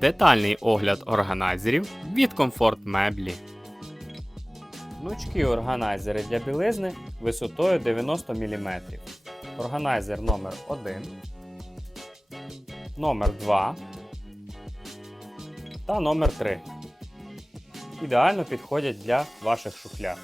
Детальний огляд органайзерів від Comfort Меблі. Гнучкі органайзери для білизни висотою 90 мм. Органайзер номер 1 номер 2 та номер 3 Ідеально підходять для ваших шухляд.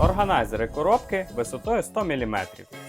Органайзери коробки висотою 100 мм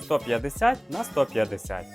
150 на 150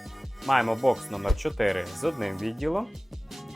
Маємо бокс номер 4 з одним відділом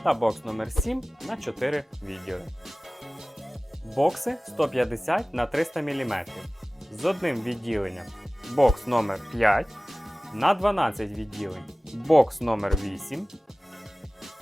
та бокс номер 7 на 4 відділи. Бокси 150 на 300 мм з одним відділенням. Бокс номер 5 на 12 відділень. Бокс номер 8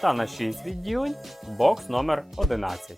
та на 6 відділень. Бокс номер 11.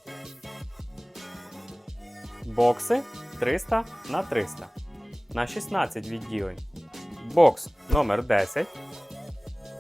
Бокси 300 на 300 на 16 відділень. Бокс номер 10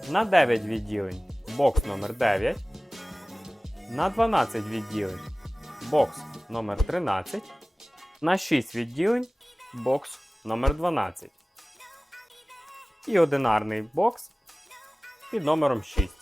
на 9 відділень. Бокс номер 9 на 12 відділень. Бокс номер 13 на 6 відділень. Бокс номер 12. І одинарний бокс під номером 6.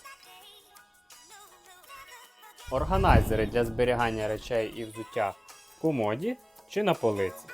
Органайзери для зберігання речей і взуття в комоді чи на полиці.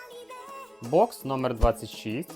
Бокс номер 26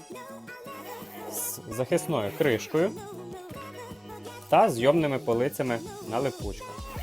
з захисною кришкою та зйомними полицями на липучках.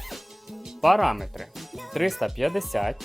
Параметри 350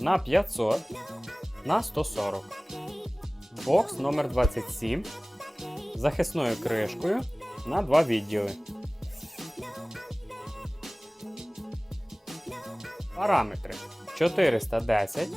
на 500 на 140. Бокс номер 27 з захисною кришкою на 2 відділи. Параметри 410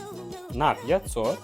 на 500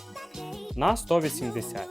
на 180.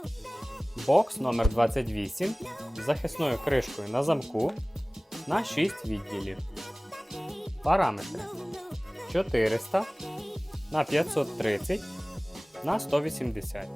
Бокс номер 28 з захисною кришкою на замку на 6 відділів. Параметри 400 на 530 на 180.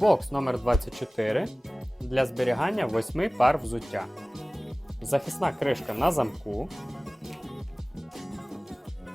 Бокс номер 24 для зберігання 8 пар взуття. Захисна кришка на замку.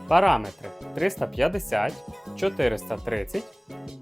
Параметри 350, 430,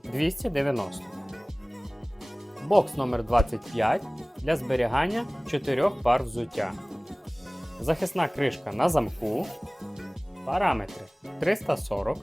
290. Бокс номер 25 для зберігання 4 пар взуття. Захисна кришка на замку. Параметри 340,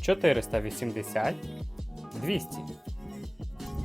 480, 200.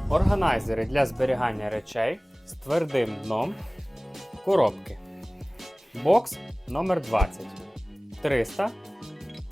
Органайзери для зберігання речей з твердим дном. Коробки. Бокс номер 20. 300,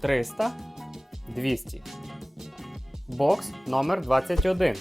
300, 200. Бокс номер 21.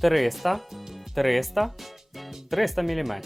300, 300, 300 мм.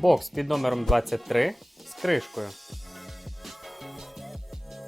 Бокс під номером 23 з кришкою.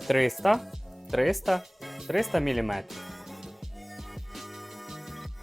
300, 300, 300 мм.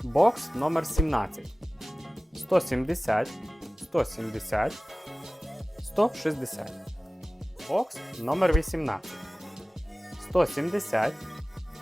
Бокс номер 17. 170, 170, 160. Бокс номер 18. 170,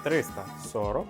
340,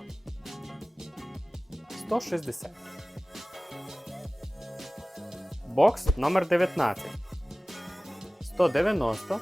160. Бокс номер 19. 190,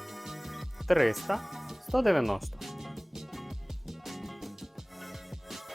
300, 190.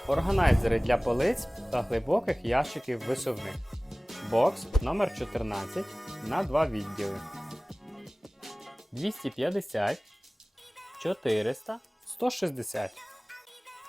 Органайзери для полиць та глибоких ящиків висувних. Бокс номер 14 на 2 відділи. 250, 400, 160.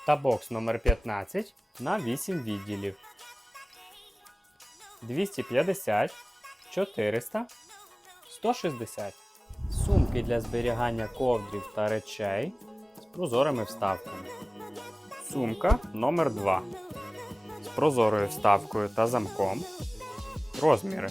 Та бокс номер 15 на 8 відділів. 250, 400, 160. Сумки для зберігання ковдрів та речей з прозорими вставками. Сумка номер 2 з прозорою вставкою та замком. Розміри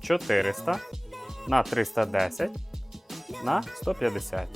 400 на 310 на 150.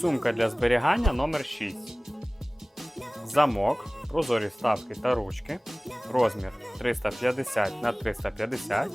Сумка для зберігання номер 6 Замок, прозорі вставки та ручки. Розмір 350 на 350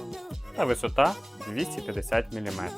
та висота 250 мм.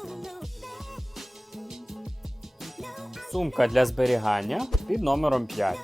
Сумка для зберігання під номером 5.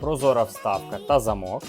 Прозора вставка та замок.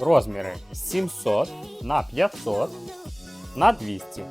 Розміри 700 на 500 на 200.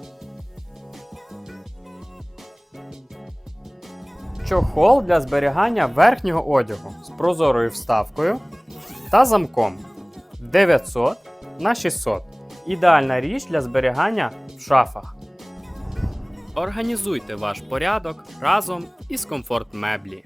Чохол для зберігання верхнього одягу з прозорою вставкою та замком 900 на 600. Ідеальна річ для зберігання в шафах. Організуйте ваш порядок разом із комфорт меблі.